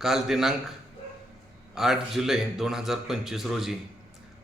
काल दिनांक आठ जुलै दोन हजार पंचवीस रोजी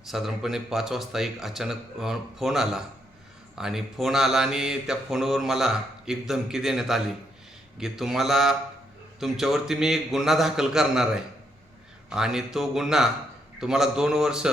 साधारणपणे पाच वाजता एक अचानक फोन आला आणि फोन आला आणि त्या फोनवर मला एक धमकी देण्यात आली की तुम्हाला तुमच्यावरती मी एक गुन्हा दाखल करणार आहे आणि तो गुन्हा तुम्हाला दोन वर्ष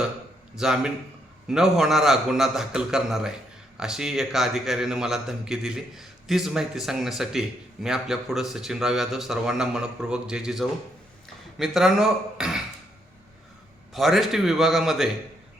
जामीन न होणारा गुन्हा दाखल करणार आहे अशी एका अधिकाऱ्याने मला धमकी दिली. तीच माहिती सांगण्यासाठी मी आपल्या पुढं सचिनराव यादव सर्वांना मनपूर्वक जेजी जाऊ मित्रांनो फॉरेस्ट विभागामध्ये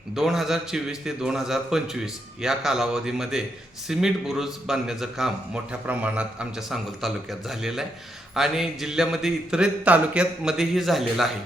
दोन हजार चोवीस ते दोन हजार पंचवीस या कालावधीमध्ये सिमेंट बुरुज बांधण्याचं काम मोठ्या प्रमाणात आमच्या सांगोल तालुक्यात झालेलं आहे आणि जिल्ह्यामध्ये इतर तालुक्यातमध्येही झालेलं आहे.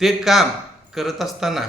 ते काम करत असताना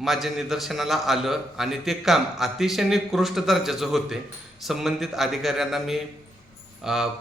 माझ्या निदर्शनाला आलं आणि ते काम अतिशय निकृष्ट दर्जाचं होते. संबंधित अधिकाऱ्यांना मी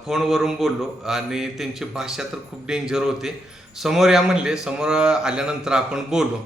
फोनवरून बोललो आणि त्यांची भाषा तर खूप डेंजर होते. समोर या म्हणले समोर आल्यानंतर आपण बोलू.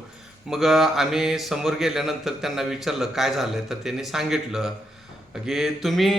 मग आम्ही समोर गेल्यानंतर त्यांना विचारलं काय झालं तर त्यांनी सांगितलं की तुम्ही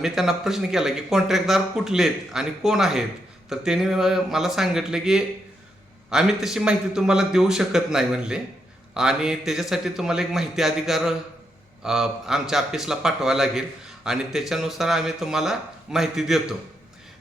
मी त्यांना प्रश्न केला की कॉन्ट्रॅक्टदार कुठले आहेत आणि कोण आहेत? तर त्यांनी मला सांगितलं की आम्ही तशी माहिती तुम्हाला देऊ शकत नाही म्हणले. आणि त्याच्यासाठी तुम्हाला एक माहिती अधिकार आमच्या ऑफिसला पाठवावा लागेल. आणि त्याच्यानुसार आम्ही तुम्हाला माहिती देतो.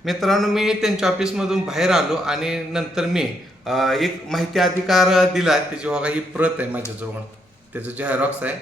मित्रांनो मी त्यांच्या ऑफिसमधून बाहेर आलो आणि नंतर मी एक माहिती अधिकार दिला. त्याची बघा ही प्रत आहे माझ्याजवळ. त्याचं झेरॉक्स आहे.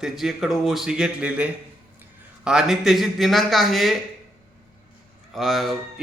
त्याची इकडं ओशी घेतलेली आहे. आणि त्याची दिनांक आहे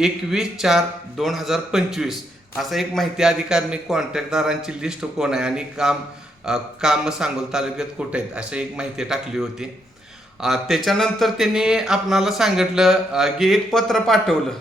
एकवीस चार दोन हजार पंचवीस. असा एक माहिती अधिकार मी कॉन्ट्रॅक्टदारांची लिस्ट कोण आहे आणि काम काम सांगोल तालुक्यात कुठे आहेत अशी एक माहिती टाकली होती. त्याच्यानंतर त्यांनी आपणाला सांगितलं की एक पत्र पाठवलं.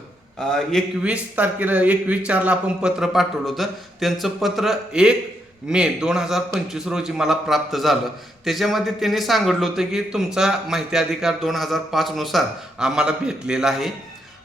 एकवीस तारखेला एकवीस चारला आपण पत्र पाठवलं होतं. त्यांचं पत्र एक मे दोन हजार पंचवीस रोजी मला प्राप्त झालं. त्याच्यामध्ये त्यांनी सांगितलं होतं की तुमचा माहिती अधिकार दोन हजार पाचनुसार आम्हाला भेटलेला आहे.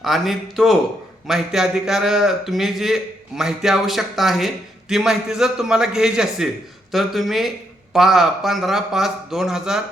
आणि तो माहिती अधिकार तुम्ही जी माहिती आवश्यकता आहे ती माहिती जर तुम्हाला घ्यायची असेल तर तुम्ही पा पंधरा पाच दोन हजार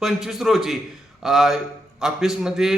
पंचवीस रोजी ऑफिसमध्ये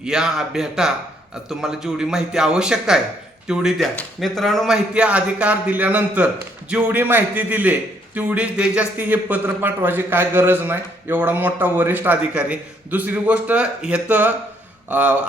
या भेटा तुम्हाला जेवढी माहिती आवश्यक आहे तेवढी द्या. मित्रांनो माहिती अधिकार दिल्यानंतर जेवढी माहिती दिली तेवढीच दे जास्ती हे पत्र पाठवायची काय गरज नाही एवढा मोठा वरिष्ठ अधिकारी. दुसरी गोष्ट येतं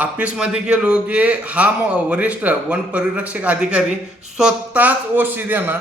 ऑफिसमध्ये गेलो की हा म- वरिष्ठ वन परिरक्षक अधिकारी स्वतःच ओशी देणार.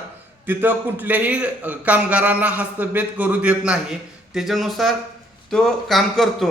तिथं कुठल्याही कामगारांना हस्तभेद करू देत नाही. त्याच्यानुसार तो काम करतो.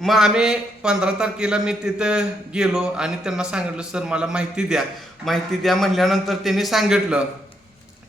मग आम्ही पंधरा तारखेला मी तिथं गेलो आणि त्यांना सांगितलं सर मला माहिती द्या. माहिती द्या म्हणल्यानंतर त्यांनी सांगितलं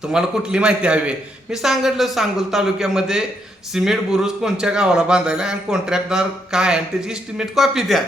तुम्हाला कुठली माहिती हवी? आहे? मी सांगितलं सांगोल तालुक्यामध्ये सिमेंट बुरुज कोणत्या गावाला बांधायला आणि कॉन्ट्रॅक्टदार काय आहे आणि त्याची इस्टिमेट कॉपी द्या.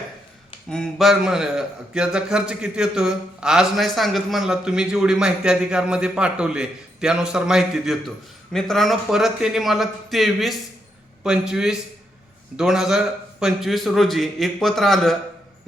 बरं बर त्याचा खर्च किती येतो? आज नाही सांगत म्हणला तुम्ही जेवढी माहिती अधिकारमध्ये पाठवली त्यानुसार माहिती देतो. मित्रांनो परत त्यांनी मला तेवीस पंचवीस दोन हजार पंचवीस रोजी एक पत्र आलं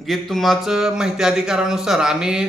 की तुमचं माहिती अधिकारानुसार आम्ही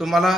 तुम्हाला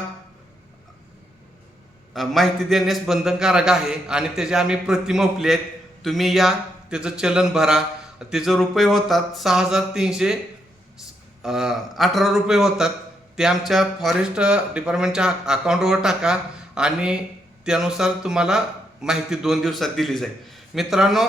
माहिती देण्यास बंधनकारक आहे आणि त्याचे आम्ही प्रति मोपले आहेत तुम्ही या त्याचं चलन भरा. त्याचे रुपये होतात सहा हजार तीनशे अठरा रुपये होतात. ते आमच्या फॉरेस्ट डिपार्टमेंटच्या अकाउंटवर टाका आणि त्यानुसार तुम्हाला माहिती दोन दिवसात दिली जाईल. मित्रांनो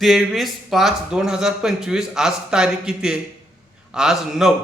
तेवीस पाच दोन हजार पंचवीस आज तारीख किती आहे? आज नऊ.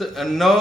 तर नऊ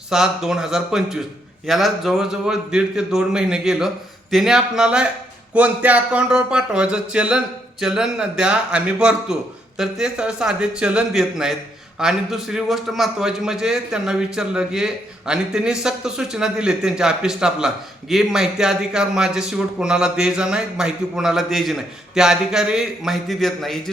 सात दोन हजार पंचवीस. ह्याला जवळजवळ दीड ते दोन महिने गेलं. त्याने आपणाला कोणत्या अकाउंटवर पाठवायचं? चलन चलन द्या आम्ही भरतो. तर ते साधे चलन देत नाहीत. आणि दुसरी गोष्ट महत्वाची म्हणजे त्यांना विचारलं की आणि त्यांनी सक्त सूचना दिली त्यांच्या ऑफिस स्टाफला की माहिती अधिकार माझ्या शेवट कोणाला द्यायचा नाही माहिती कोणाला द्यायची नाही. ते अधिकारी माहिती देत नाही. याची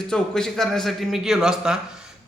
चौकशी करण्यासाठी मी गेलो असता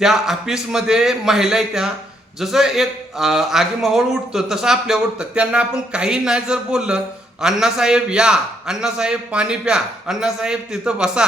त्या ऑफिसमध्ये महिला आहे त्या जसं एक आगी आगीमाहोळ उठतो तसं आपल्या उठतं. त्यांना आपण काही नाही जर बोललं अण्णासाहेब या अण्णासाहेब पाणी प्या अण्णासाहेब तिथं बसा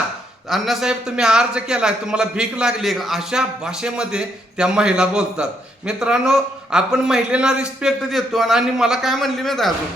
अण्णासाहेब तुम्ही अर्ज केलाय तुम्हाला भीक लागली अशा भाषेमध्ये त्या महिला बोलतात. मित्रांनो आपण महिलेला रिस्पेक्ट देतो आणि- मला काय म्हणले माहिती अजून?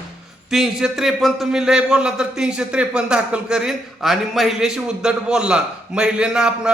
तीनशे त्रेपन्न तुम्ही लय बोलला तर तीनशे त्रेपन्न दाखल करीन आणि महिलेशी उद्धट बोलला. महिलेनं आपण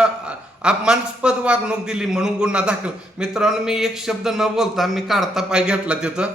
अपमानास्पद वागणूक दिली म्हणून गुन्हा दाखल. मित्रांनो मी एक शब्द न बोलता मी काढता पाय घेतला तिथं.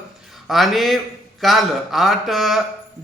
आणि काल आठ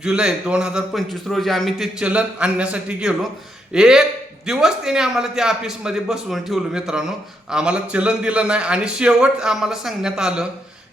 जुलै दोन हजार पंचवीस रोजी आम्ही ते चलन आणण्यासाठी गेलो. एक दिवस त्याने आम्हाला त्या ऑफिसमध्ये बसवून ठेवलं मित्रांनो. आम्हाला चलन दिलं नाही आणि शेवट आम्हाला सांगण्यात आलं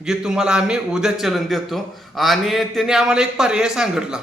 की तुम्हाला आम्ही उद्या चलन देतो. आणि त्याने आम्हाला एक पर्याय सांगितला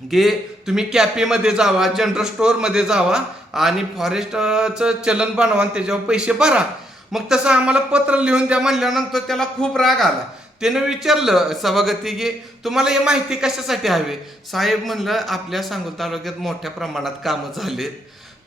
की तुम्ही कॅफेमध्ये जावा जनरल स्टोअरमध्ये जावा आणि फॉरेस्टचं चलन बनवा आणि त्याच्यावर पैसे भरा. मग तसं आम्हाला पत्र लिहून द्या म्हणल्यानंतर त्याला खूप राग आला. त्यानं विचारलं सभागती की तुम्हाला ही माहिती कशासाठी हवी? साहेब म्हणलं आपल्या सांगोल तालुक्यात मोठ्या प्रमाणात कामं झालेत.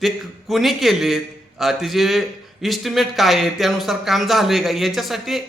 ते कुणी केलेत? त्याचे इस्टिमेट काय आहे त्यानुसार काम झालंय का? याच्यासाठी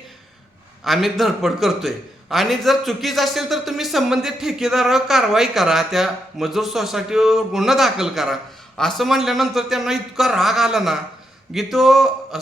आम्ही धडपड करतोय. आणि जर चुकीचं असेल तर तुम्ही संबंधित ठेकेदारावर कारवाई करा. त्या मजूर सोसायटीवर गुन्हा दाखल करा. असं म्हणल्यानंतर त्यांना इतका राग आला ना की तो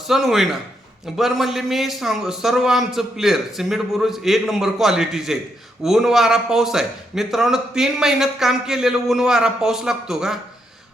सण होईना. बरं म्हणले मी सांग सर्व आमचं प्लेअर सिमेंट बुरुज एक नंबर क्वालिटीचे आहेत ऊन वारा पाऊस आहे. मित्रांनो तीन महिन्यात काम केलेलं ऊन वारा पाऊस लागतो का?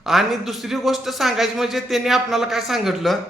आणि दुसरी गोष्ट सांगायची म्हणजे त्यांनी आपणाला काय सांगितलं?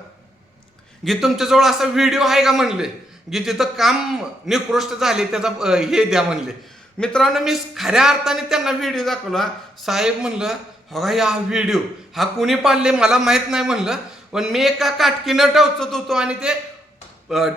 की तुमच्याजवळ असा व्हिडिओ आहे का म्हणले? की तिथं काम निकृष्ट झाले त्याचा हे द्या म्हणले. मित्रांनो मी खऱ्या अर्थाने त्यांना व्हिडिओ दाखवला. साहेब म्हणलं हो का हा व्हिडिओ हा कुणी पाडले? मला माहीत नाही म्हणलं. पण मी एका काटकीनं टवचत होतो आणि ते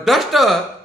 डस्ट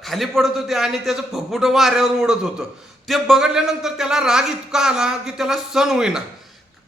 खाली पडत होते आणि त्याचं फपुट वाऱ्यावर उडत होतं. ते बघडल्यानंतर त्याला राग इतका आला की त्याला सण होईना.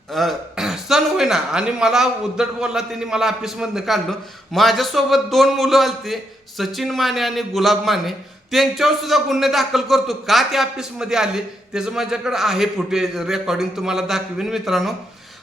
सण होईना. आणि मला उद्धट बोलला त्यांनी मला ऑफिसमधनं काढलं. माझ्यासोबत दोन मुलं आलते सचिन माने आणि गुलाब माने. त्यांच्यावर सुद्धा गुन्हे दाखल करतो. का ते ऑफिसमध्ये आले? त्याचं माझ्याकडे आहे फुटेज रेकॉर्डिंग तुम्हाला दाखवीन मित्रांनो.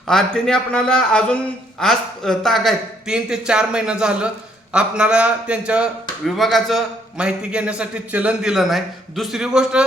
आणि त्यांनी आपणाला अजून आज ताग आहेत. तीन ते चार महिनं झालं. आपणाला त्यांच्या विभागाचं माहिती घेण्यासाठी चलन दिलं नाही. दुसरी गोष्ट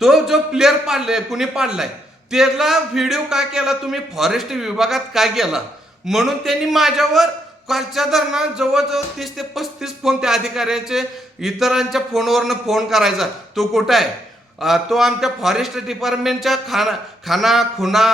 तो जो प्लेअर पाडलाय कुणी पाडलाय त्याला व्हिडिओ का केला? तुम्ही फॉरेस्ट विभागात का केला? म्हणून त्यांनी माझ्यावर कालच्या दरम्यान जवळजवळ तीस ते पस्तीस फोन त्या अधिकाऱ्याचे इतरांच्या फोनवरनं फोन करायचा. तो कुठं आहे? तो आमच्या फॉरेस्ट डिपार्टमेंटच्या खाना खाना खुना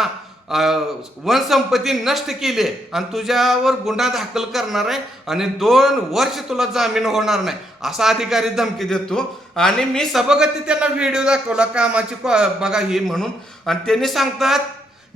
वनसंपत्ती वन संपत्ती नष्ट केली आहे आणि तुझ्यावर गुन्हा दाखल करणार आहे आणि दोन वर्ष तुला जामीन होणार नाही. असा अधिकारी धमकी देतो. आणि मी सभागती त्यांना व्हिडिओ दाखवला कामाची बघा ही म्हणून. आणि त्यांनी सांगतात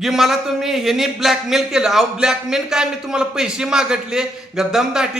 की मला तुम्ही ह्यांनी ब्लॅकमेल केलं. अहो ब्लॅकमेल काय? मी तुम्हाला पैसे मागटले ग-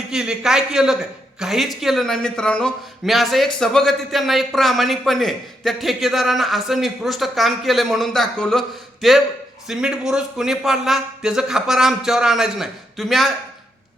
केली. काय केलं काय? काहीच केलं नाही मित्रांनो. मी असं एक सभागती त्यांना एक प्रामाणिकपणे त्या ठेकेदारानं असं निकृष्ट काम केलं म्हणून दाखवलं. ते सिमेंट बुरुज कुणी पाडला? त्याचं खापर आमच्यावर आणायचं नाही. तुम्ही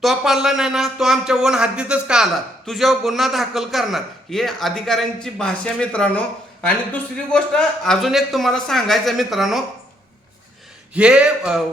तो पाडला नाही ना तो आमच्या वन हद्दीतच का आला? तुझ्यावर गुन्हा दाखल करणार. हे अधिकाऱ्यांची भाषा मित्रांनो. आणि दुसरी गोष्ट अजून एक तुम्हाला सांगायचं मित्रांनो. हे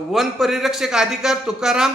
वन परिरक्षक अधिकार तुकाराम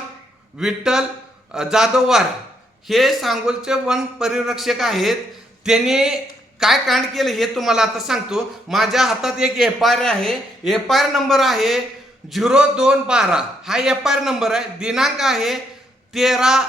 विठ्ठल जाधववार हे सांगोलचे वन परिरक्षक आहेत. त्यांनी काय कांड केलं हे तुम्हाला आता सांगतो. माझ्या हातात एक एफ आय आर आहे. एफ आय आर नंबर आहे झिरो दोन बारा. हा एफ आय आर नंबर आहे. दिनांक आहे तेरा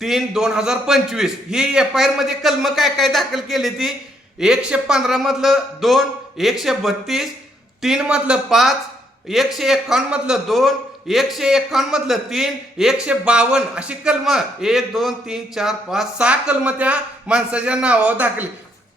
तीन दोन हजार पंचवीस. ही एफ आय आरमध्ये कलम काय काय दाखल केली ती? एकशे पंधरा मधलं दोन एकशे बत्तीस तीन मधलं पाच एकशे एकावन्न मधलं दोन एकशे एकावन्न मधलं तीन एकशे बावन्न अशी कलम. एक दोन तीन चार पाच सहा कलम त्या माणसाच्या नावावर दाखली.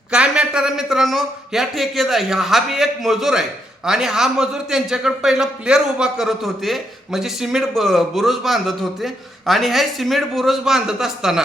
काय मॅटर आहे मित्रांनो? ह्या ठेकेदार ह्या हा बी एक मजूर आहे. आणि हा मजूर त्यांच्याकडे पहिला प्लेअर उभा करत होते. म्हणजे सिमेंट ब- बुरुज बांधत होते. आणि हे सिमेंट बुरुज बांधत असताना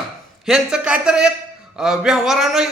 ह्यांचं काय तर एक व्यवहारानं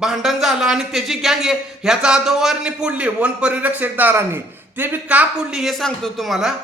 भांडण झालं आणि त्याची गँग ह्याचा आदोवारने फोडली. वन परिरक्षकदारांनी ते बी का फोडली हे सांगतो तुम्हाला.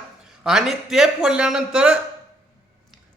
आणि ते फोडल्यानंतर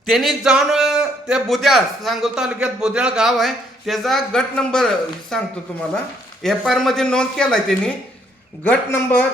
त्यांनी जाऊन त्या बुद्याळ सांगोल तालुक्यात बुद्याळ गाव आहे. त्याचा गट नंबर सांगतो तुम्हाला. एफ आय आरमध्ये नोंद केला आहे त्यांनी. गट नंबर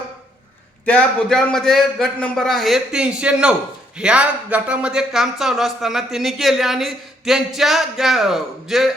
त्या बुद्याळमध्ये गट नंबर आहे तीनशे नऊ. ह्या गटामध्ये काम चालू असताना त्यांनी गेले आणि त्यांच्या गॅ- जे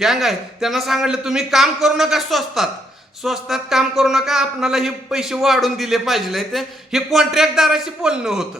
गँग आहे त्यांना सांगितलं तुम्ही काम करू नका स्वस्तात. स्वस्तात काम करू नका आपणाला हे पैसे वाढून दिले पाहिजे. ते हे कॉन्ट्रॅक्टदाराशी बोलणं होतं.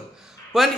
पण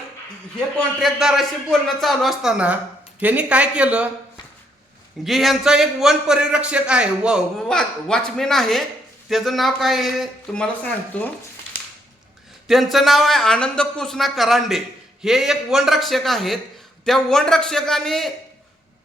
हे कॉन्ट्रॅक्टदाराशी बोलणं चालू असताना ह्यांनी काय केलं? की ह्यांचा एक वन परिरक्षक आहे व वॉचमॅन आहे त्याचं नाव काय आहे? तुम्हाला सांगतो. त्यांचं नाव आहे आनंद कृष्णा करांडे. हे एक वनरक्षक आहेत. त्या वनरक्षकाने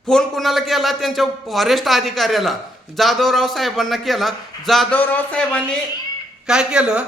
फोन कोणाला केला? त्यांच्या फॉरेस्ट अधिकाऱ्याला. जाधवराव साहेबांना केला. जाधवराव साहेबांनी काय केलं?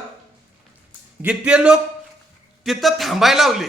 की ते लोक तिथं थांबायला लावले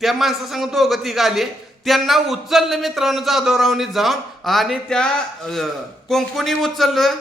त्या माणसासंग दोघं तिघ आले. त्यांना उचललं मित्रांनो जाधवरावनी जाऊन आणि त्या अं, कोंकोणी उचललं.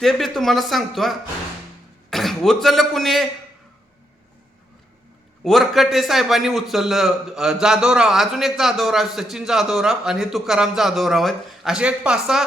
ते बी तुम्हाला सांगतो उचललं कुणी? वरकटे साहेबांनी उचललं. जाधवराव अजून एक जाधवराव सचिन जाधवराव आणि तुकाराम जाधवराव आहेत. असे एक पाच सहा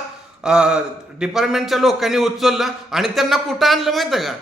डिपार्टमेंटच्या लोकांनी उचललं आणि त्यांना कुठं आणलं माहिती आहे का?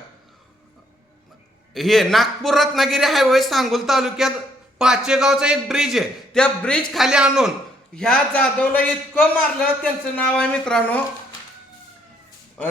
हे नागपूर रत्नागिरी हायवे सांगोल तालुक्यात पाचेगावचा एक ब्रिज आहे. त्या ब्रिज खाली आणून ह्या जाधवला इतकं मारलं. त्यांचं नाव आहे मित्रांनो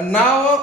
नाव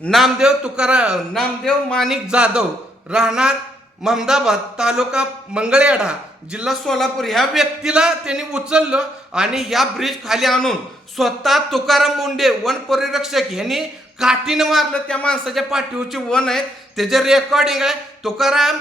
नामदेव तुकाराम नामदेव माणिक जाधव. राहणार महमदाबाद तालुका मंगळयाढा जिल्हा सोलापूर ह्या व्यक्तीला त्यांनी उचललं आणि ह्या ब्रिज खाली आणून स्वतः तुकाराम मुंडे वन परिरक्षक यांनी काठीनं मारलं. त्या माणसाच्या पाठीवरची वन आहे. त्याचे रेकॉर्डिंग आहे. तुकाराम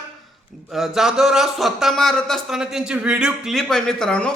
जाधवराव स्वतः मारत असताना त्यांची व्हिडिओ क्लिप आहे मित्रांनो.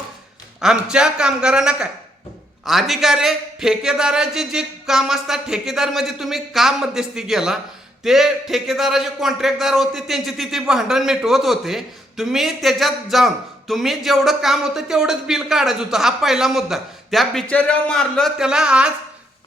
आमच्या कामगारांना काय? अधिकारी ठेकेदाराचे जे काम असतात ठेकेदारमध्ये तुम्ही काम मध्यस्थी केला? ते ठेकेदाराचे कॉन्ट्रॅक्टदार होते त्यांची तिथे भांडण मिटवत होते. तुम्ही त्याच्यात जाऊन तुम्ही जेवढं काम होतं तेवढंच बिल काढायचं होतं. हा पहिला मुद्दा. त्या बिचाऱ्यावर मारलं त्याला आज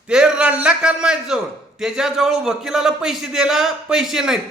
ते रडला काल माझ्याजवळ? त्याच्याजवळ वकिलाला पैसे द्यायला पैसे नाहीत.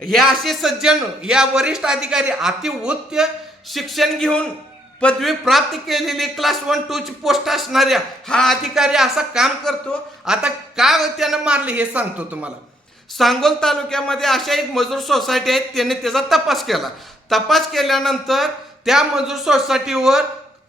हे असे सज्जन या वरिष्ठ अधिकारी अति उच्च शिक्षण घेऊन पदवी प्राप्त केलेली क्लास वन टू ची पोस्ट असणाऱ्या हा अधिकारी असा काम करतो. आता का त्यानं मारले हे सांगतो तुम्हाला. सांगोल तालुक्यामध्ये अशा एक मजूर सोसायटी आहेत त्याने त्याचा तपास केला. तपास केल्यानंतर त्या मजूर सोसायटीवर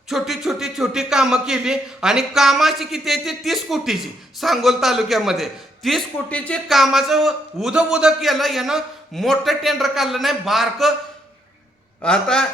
छोटी छोटी छोटी कामं केली आणि कामाची किती आहे ती तीस कोटीची सांगोल तालुक्यामध्ये. तीस कोटीची कामाचं उदक उद केलं यानं मोठं टेंडर काढलं नाही बारकं आता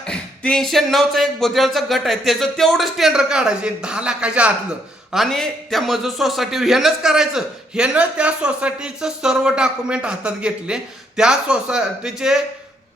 तीनशे नऊचा एक बोद्याळचा गट आहे त्याचं तेवढंच टेंडर काढायचं एक दहा लाखाच्या आतलं. आणि त्या मजूर सोसायटी ह्यानंच करायचं. ह्यानं त्या सोसायटीचं सर्व डॉक्युमेंट हातात घेतले. त्या सोसायटीचे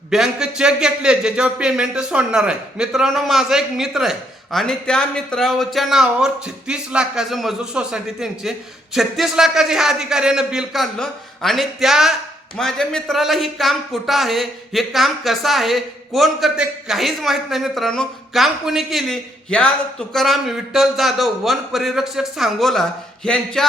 बँक चेक घेतले ज्याच्यावर पेमेंट सोडणार आहे. मित्रांनो माझा एक मित्र आहे. आणि त्या मित्राच्या नावावर छत्तीस लाखाचं मजूर सोसायटी त्यांचे. छत्तीस लाखाचे ह्या अधिकाऱ्यानं बिल काढलं. आणि त्या माझ्या मित्राला ही काम कुठं आहे? हे काम कसं आहे? कोण करते काहीच माहीत नाही मित्रांनो. काम कोणी केली? ह्या तुकाराम विठ्ठल जाधव वन परिरक्षक सांगोला ह्यांच्या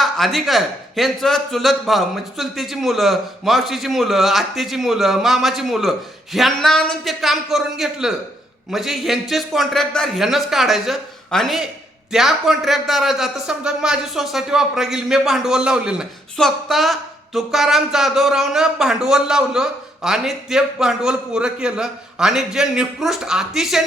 अधिकार ह्यांचं चुलत भाव म्हणजे चुलतीची मुलं मावशीची मुलं आत्तेची मुलं मामाची मुलं ह्यांना आणून ते काम करून घेतलं. म्हणजे ह्यांचेच कॉन्ट्रॅक्टदार ह्यांनाच काढायचं आणि त्या कॉन्ट्रॅक्टदाराचं आता समजा माझी सोसायटी वापरा गेली मी भांडवल लावलेलं नाही. स्वतः तुकाराम जाधवरावनं भांडवल लावलं आणि ते भांडवल पुरं केलं आणि जे निकृष्ट अतिशय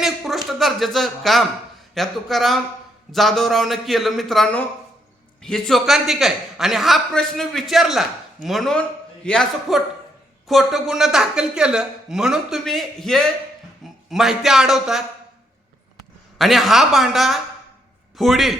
निकृष्ट दर्जाचं काम ह्या तुकाराम जाधवरावनं केलं मित्रांनो हे शोकांतिक आहे. आणि हा प्रश्न विचारला म्हणून हे असं खोट खोटं गुन्हा दाखल केलं म्हणून तुम्ही हे माहिती अडवतात आणि हा भांडा फोडील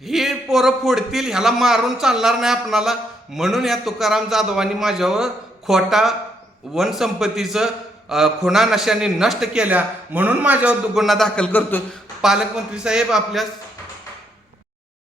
ही पोरं फोडतील ह्याला मारून चालणार नाही आपणाला म्हणून या तुकाराम जाधवांनी माझ्यावर खोटा वन संपत्तीचं खुणा नशाने नष्ट केल्या म्हणून माझ्यावर गुन्हा दाखल करतो पालकमंत्री साहेब आपल्या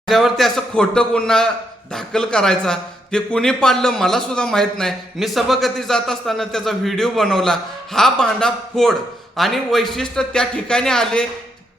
माझ्यावरती असं खोटं गुन्हा दाखल करायचा ते कुणी पाडलं मला सुद्धा माहीत नाही. मी सभागती जात असताना त्याचा व्हिडिओ बनवला. हा भांडा फोड आणि वैशिष्ट्य त्या ठिकाणी आले.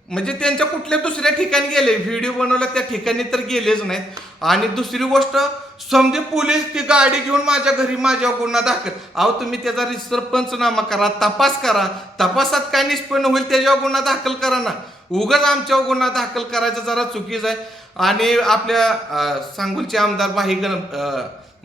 म्हणजे त्यांच्या कुठल्या दुसऱ्या ठिकाणी गेले? व्हिडिओ बनवला त्या ठिकाणी तर गेलेच नाहीत. आणि दुसरी गोष्ट समजे पोलीस ती गाडी घेऊन माझ्या घरी माझ्या गुन्हा दाखल. अहो तुम्ही त्याचा रिसर पंचनामा करा तपास करा. तपासात काय निष्पन्न होईल त्याच्यावर गुन्हा दाखल करा ना. उगाच आमच्यावर गुन्हा दाखल करायचं जरा चुकीचं आहे. आणि आपल्या सांगूलचे आमदार भाई गण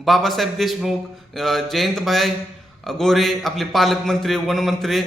बाबासाहेब देशमुख जयंतभाई गोरे आपले पालकमंत्री वनमंत्री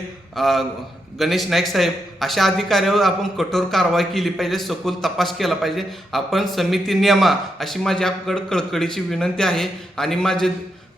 गणेश नाईक साहेब अशा अधिकाऱ्यावर आपण कठोर कारवाई केली पाहिजे सखोल तपास केला पाहिजे. आपण समिती नेमा अशी माझी कळकळीची विनंती आहे. आणि माझे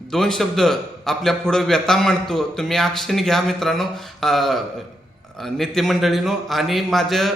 दोन शब्द आपल्या पुढं व्यथा मांडतो. तुम्ही ॲक्शन घ्या मित्रांनो. नेते मंडळीनो. आणि माझं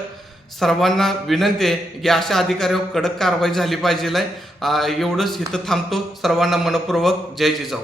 सर्वांना विनंती आहे की अशा अधिकाऱ्यावर कडक कारवाई झाली पाहिजे आहे एवढंच इथं थांबतो. सर्वांना मनपूर्वक जय जिजाऊ.